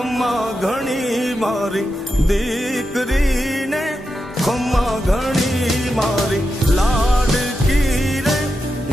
ખમા ઘણી મારી દીકરીને ખમા ઘણી મારી લાડકી રે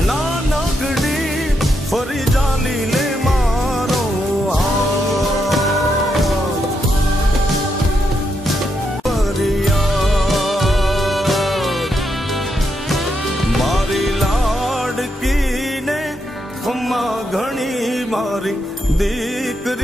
ના નગડી ફરી જાલી લે મારો મારી લાડકીને ખમા ઘણી મારી દીકરી